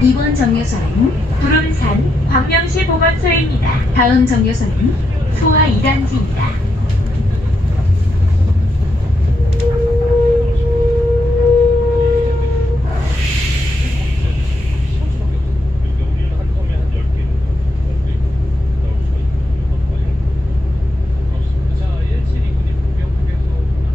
이번 정류소는 불운산 광명시 보건소입니다. 다음 정류소는 소아 2단